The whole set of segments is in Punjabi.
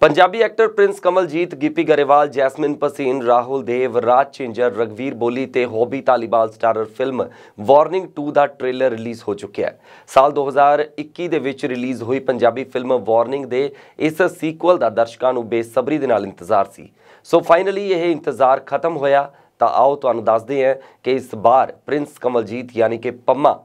ਪੰਜਾਬੀ ਐਕਟਰ ਪ੍ਰਿੰਸ ਕਮਲਜੀਤ, ਗਿੱਪੀ ਗਰੇਵਾਲ, ਜੈਸਮਿਨ ਪਸੀਨ, ਰਾਹੁਲ ਦੇਵ, ਰਾਜ ਚਿੰਜਰ ਰਗਵੀਰ ਬੋਲੀ ਤੇ Hobby Dhaliwal starrer film warning 2 ਦਾ ਟ੍ਰੇਲਰ ਰਿਲੀਜ਼ ਹੋ ਚੁੱਕਿਆ ਹੈ। ਸਾਲ 2021 ਦੇ ਵਿੱਚ ਰਿਲੀਜ਼ ਹੋਈ ਪੰਜਾਬੀ ਫਿਲਮ ਵਾਰਨਿੰਗ ਦੇ ਇਸ ਸੀਕੁਅਲ ਦਾ ਦਰਸ਼ਕਾਂ ਨੂੰ ਬੇਸਬਰੀ ਦੇ ਨਾਲ ਇੰਤਜ਼ਾਰ ਸੀ। ਸੋ ਫਾਈਨਲੀ ਇਹ ਇੰਤਜ਼ਾਰ ਖਤਮ ਹੋਇਆ ਤਾਂ ਆਓ ਤੁਹਾਨੂੰ ਦੱਸਦੇ ਹਾਂ ਕਿ ਇਸ ਵਾਰ ਪ੍ਰਿੰਸ ਕਮਲਜੀਤ ਯਾਨੀ ਕਿ ਪੰਮਾ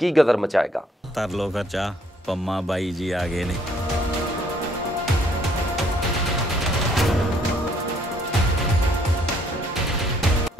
ਕੀ ਗਦਰ ਮਚਾਏਗਾ। ਤਰ ਲੋ ਫਿਰ ਪੰਮਾ ਬਾਈ ਜੀ ਆ ਗਏ ਨੇ।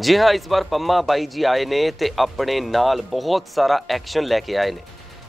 ਜੀ ਹਾਂ, ਇਸ ਵਾਰ ਪੰਮਾ ਬਾਈ ਜੀ ਆਏ ਨੇ ਤੇ ਆਪਣੇ ਨਾਲ ਬਹੁਤ ਸਾਰਾ ਐਕਸ਼ਨ ਲੈ ਕੇ ਆਏ ਨੇ।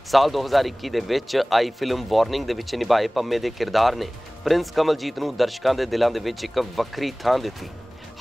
ਸਾਲ 2021 ਦੇ ਵਿੱਚ ਆਈ ਫਿਲਮ ਵਾਰਨਿੰਗ ਦੇ ਵਿੱਚ ਨਿਭਾਏ ਪੰਮੇ ਦੇ ਕਿਰਦਾਰ ਨੇ। ਪ੍ਰਿੰਸ ਕਮਲਜੀਤ ਨੂੰ ਦਰਸ਼ਕਾਂ ਦੇ ਦਿਲਾਂ ਦੇ ਵਿੱਚ ਇੱਕ ਵੱਖਰੀ ਥਾਂ ਦਿੱਤੀ।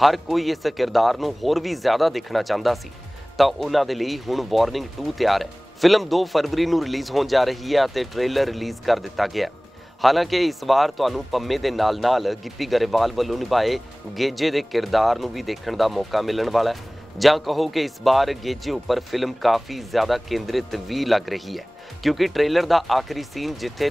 ਹਰ ਕੋਈ ਇਸ ਕਿਰਦਾਰ ਨੂੰ ਹੋਰ ਵੀ ਜ਼ਿਆਦਾ ਦੇਖਣਾ ਚਾਹੁੰਦਾ ਸੀ। ਤਾਂ ਉਹਨਾਂ ਦੇ ਲਈ ਹੁਣ ਵਾਰਨਿੰਗ 2 ਤਿਆਰ ਹੈ। ਫਿਲਮ 2 ਫਰਵਰੀ ਨੂੰ ਰਿਲੀਜ਼ ਹੋਣ ਜਾ ਰਹੀ ਹੈ ਅਤੇ ਟ੍ਰੇਲਰ ਰਿਲੀਜ਼ ਕਰ ਦਿੱਤਾ ਗਿਆ ਹਾਲਾਂਕਿ ਇਸ ਵਾਰ ਤੁਹਾਨੂੰ ਪੰਮੇ ਦੇ ਨਾਲ-ਨਾਲ ਗਿੱਪੀ ਗਰੇਵਾਲ ਵੱਲੋਂ ਨਿਭਾਏ ਗੇਜੇ ਦੇ ਕਿਰਦਾਰ ਨੂੰ ਵੀ ਦੇਖਣ ਦਾ ਮੌਕਾ ਮਿਲਣ ਵਾਲਾ ਹੈ। ਜਾਂ ਕਹੋ ਕਿ ਇਸ ਵਾਰ ਗੇਜੇ ਉੱਪਰ ਫਿਲਮ ਕਾਫੀ ਜ਼ਿਆਦਾ ਕੇਂਦਰਿਤ ਵੀ ਲੱਗ ਰਹੀ ਹੈ, ਕਿਉਂਕਿ ਟ੍ਰੇਲਰ ਦਾ ਆਖਰੀ ਸੀਨ ਜਿੱਥੇ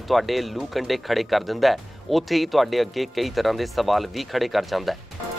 ਤੁਹਾਡੇ ਲੂ ਕੰਡੇ ਖੜੇ ਕਰ ਦਿੰਦਾ ਹੈ, ਉੱਥੇ ਹੀ ਤੁਹਾਡੇ ਅੱਗੇ ਕਈ ਤਰ੍ਹਾਂ ਦੇ ਸਵਾਲ ਵੀ ਖੜੇ ਕਰ ਜਾਂਦਾ ਹੈ।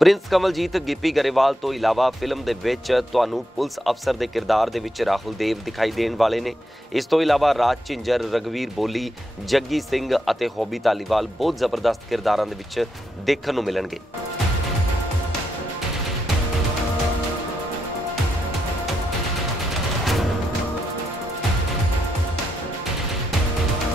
ਪ੍ਰਿੰਸ ਕਮਲਜੀਤ, ਗਿੱਪੀ ਗਰੇਵਾਲ ਤੋਂ ਇਲਾਵਾ ਫਿਲਮ ਦੇ ਵਿੱਚ ਤੁਹਾਨੂੰ ਪੁਲਿਸ ਅਫਸਰ ਦੇ ਕਿਰਦਾਰ ਦੇ ਵਿੱਚ ਰਾਹੁਲ ਦੇਵ ਦਿਖਾਈ ਦੇਣ ਵਾਲੇ ਨੇ। ਇਸ ਤੋਂ ਇਲਾਵਾ ਰਾਜ ਝਿੰਜਰ ਰਗਵੀਰ ਬੋਲੀ, ਜੱਗੀ ਸਿੰਘ ਅਤੇ ਹੋਬੀ ਤਾਲੀਵਾਲ ਬਹੁਤ ਜ਼ਬਰਦਸਤ ਕਿਰਦਾਰਾਂ ਦੇ ਵਿੱਚ ਦੇਖਣ ਨੂੰ ਮਿਲਣਗੇ।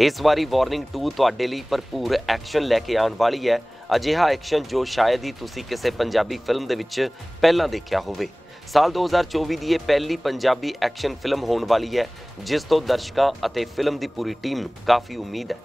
ਇਸ ਵਾਰੀ ਵਾਰਨਿੰਗ 2 ਤੁਹਾਡੇ ਲਈ ਭਰਪੂਰ ਐਕਸ਼ਨ ਲੈ ਕੇ ਆਉਣ ਵਾਲੀ ਹੈ। ਅਜਿਹਾ ਐਕਸ਼ਨ ਜੋ ਸ਼ਾਇਦ ਹੀ ਤੁਸੀਂ ਕਿਸੇ ਪੰਜਾਬੀ ਫਿਲਮ ਦੇ ਵਿੱਚ ਪਹਿਲਾਂ ਦੇਖਿਆ ਹੋਵੇ। ਸਾਲ 2024 ਦੀ ਇਹ ਪਹਿਲੀ ਪੰਜਾਬੀ ਐਕਸ਼ਨ ਫਿਲਮ ਹੋਣ ਵਾਲੀ ਹੈ, ਜਿਸ ਤੋਂ ਦਰਸ਼ਕਾਂ ਅਤੇ ਫਿਲਮ ਦੀ ਪੂਰੀ ਟੀਮ ਨੂੰ ਕਾਫੀ ਉਮੀਦ ਹੈ।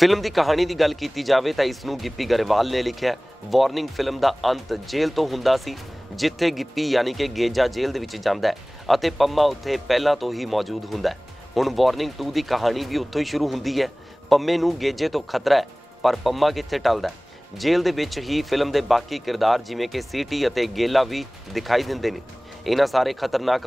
ਫਿਲਮ ਦੀ ਕਹਾਣੀ ਦੀ ਗੱਲ ਕੀਤੀ ਜਾਵੇ ਤਾਂ ਇਸ ਨੂੰ ਗਿੱਪੀ ਗਰੇਵਾਲ ਨੇ ਲਿਖਿਆ ਹੈ। ਵਾਰਨਿੰਗ ਫਿਲਮ ਦਾ ਅੰਤ ਜੇਲ੍ਹ ਤੋਂ ਹੁੰਦਾ ਸੀ, ਜਿੱਥੇ ਗਿੱਪੀ ਯਾਨੀ ਕਿ ਗੇਜਾ ਜੇਲ੍ਹ ਦੇ ਵਿੱਚ ਜਾਂਦਾ ਹੈ ਅਤੇ ਪੰਮਾ ਉੱਥੇ ਪਹਿਲਾਂ ਤੋਂ ਹੀ ਮੌਜੂਦ ਹੁੰਦਾ ਹੈ। ਹੁਣ ਵਾਰਨਿੰਗ 2 ਦੀ ਕਹਾਣੀ ਵੀ ਉੱਥੋਂ ਹੀ ਸ਼ੁਰੂ ਹੁੰਦੀ ਹੈ। ਪੰਮੇ ਨੂੰ ਗੇਜੇ ਤੋਂ ਖਤਰਾ ਹੈ, ਪਰ ਪੰਮਾ ਕਿੱਥੇ ਟਲਦਾ ਜੇਲ੍ਹ ਦੇ ਵਿੱਚ ਹੀ ਫਿਲਮ ਦੇ ਬਾਕੀ ਕਿਰਦਾਰ ਜਿਵੇਂ ਕਿ ਸੀਟੀ ਅਤੇ ਗੇਲਾ ਵੀ ਦਿਖਾਈ ਦਿੰਦੇ ਨੇ। ਇਹਨਾਂ ਸਾਰੇ ਖਤਰਨਾਕ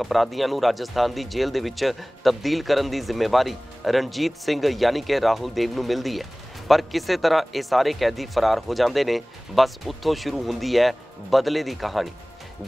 ਅਪਰਾਧੀਆਂ ਨੂੰ ਰਾਜਸਥਾਨ ਦੀ ਜੇਲ੍ਹ ਦੇ ਵਿੱਚ ਤਬਦੀਲ ਕਰਨ ਦੀ ਜ਼ਿੰਮੇਵਾਰੀ ਰਣਜੀਤ ਸਿੰਘ ਯਾਨੀ ਕਿ ਰਾਹੁਲ ਦੇਵ ਨੂੰ ਮਿਲਦੀ ਹੈ। ਪਰ ਕਿਸੇ ਤਰ੍ਹਾਂ ਇਹ ਸਾਰੇ ਕੈਦੀ ਫਰਾਰ ਹੋ ਜਾਂਦੇ ਨੇ, ਬਸ ਉੱਥੋਂ ਸ਼ੁਰੂ ਹੁੰਦੀ ਹੈ ਬਦਲੇ ਦੀ ਕਹਾਣੀ।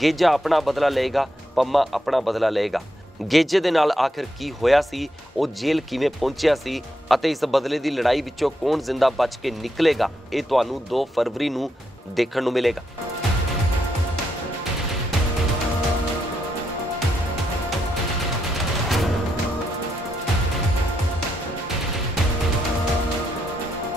ਗੇਜਾ ਆਪਣਾ ਬਦਲਾ ਲਏਗਾ, ਪੰਮਾ ਆਪਣਾ ਬਦਲਾ ਲਏਗਾ। ਗੇਜੇ ਦੇ ਨਾਲ ਆਖਿਰ ਕੀ ਹੋਇਆ ਸੀ, ਉਹ ਜੇਲ੍ਹ ਕਿਵੇਂ ਪਹੁੰਚਿਆ ਸੀ ਅਤੇ ਇਸ ਬਦਲੇ ਦੀ ਲੜਾਈ ਵਿੱਚੋਂ ਕੌਣ ਜ਼ਿੰਦਾ ਬਚ ਕੇ ਨਿਕਲੇਗਾ, ਇਹ ਤੁਹਾਨੂੰ 2 ਫਰਵਰੀ ਨੂੰ ਦੇਖਣ ਨੂੰ ਮਿਲੇਗਾ।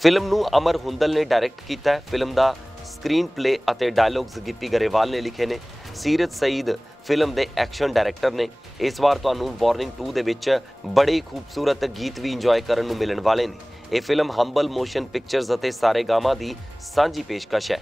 ਫਿਲਮ ਨੂੰ ਅਮਰ ਹੁੰਦਲ ਨੇ ਡਾਇਰੈਕਟ ਕੀਤਾ ਹੈ। ਫਿਲਮ ਦਾ ਸਕਰੀਨ ਪਲੇ ਅਤੇ ਡਾਇਲੌਗਸ ਗਿੱਪੀ ਗਰੇਵਾਲ ਨੇ ਲਿਖੇ ਨੇ। ਸੀਰਤ ਸਈਦ ਫਿਲਮ ਦੇ ਐਕਸ਼ਨ ਡਾਇਰੈਕਟਰ ਨੇ। ਇਸ ਵਾਰ ਤੁਹਾਨੂੰ ਵਾਰਨਿੰਗ 2 ਦੇ ਵਿੱਚ ਬੜੇ ਖੂਬਸੂਰਤ ਗੀਤ ਵੀ ਇੰਜੋਏ ਕਰਨ ਨੂੰ ਮਿਲਣ ਵਾਲੇ ਨੇ। ਇਹ ਫਿਲਮ ਹੰਬਲ ਮੋਸ਼ਨ ਪਿਕਚਰਜ਼ ਅਤੇ ਸਾਰੇ ਗਾਮਾ ਦੀ ਸਾਂਝੀ ਪੇਸ਼ਕਸ਼ ਹੈ।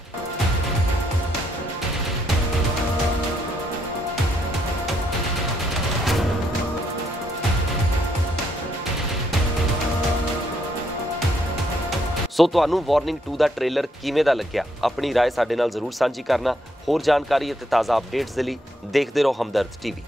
ਸੋ ਤੁਹਾਨੂੰ ਵਾਰਨਿੰਗ 2 ਦਾ ਟ੍ਰੇਲਰ ਕਿਵੇਂ ਦਾ ਲੱਗਿਆ ਆਪਣੀ رائے ਸਾਡੇ ਨਾਲ ਜ਼ਰੂਰ ਸਾਂਝੀ ਕਰਨਾ ਹੋਰ ਜਾਣਕਾਰੀ ਅਤੇ ਤਾਜ਼ਾ ਅਪਡੇਟਸ ਦੇ ਲਈ ਦੇਖਦੇ ਰਹੋ ਹਮਦਰਦ ਟੀਵੀ